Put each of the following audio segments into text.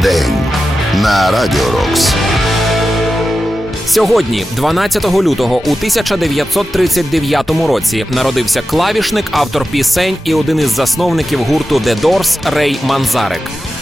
Рок-день на Радіо Рокс. Сьогодні, 12 лютого, у 1939 році, народився клавішник, автор пісень і один із засновників гурту The Doors Рей Манзарек.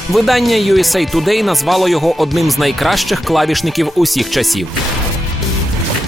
Видання USA Today назвало його одним з найкращих клавішників усіх часів.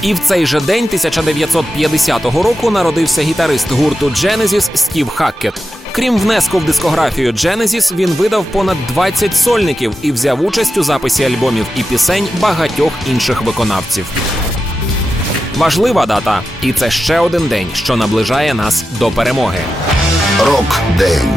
І в цей же день 1950 року народився гітарист гурту Genesis Стів Хаккет. Крім внеску в дискографію Genesis, він видав понад 20 сольників і взяв участь у записі альбомів і пісень багатьох інших виконавців. Важлива дата, і це ще один день, що наближає нас до перемоги. Рок-день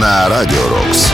на Радіо Рокс.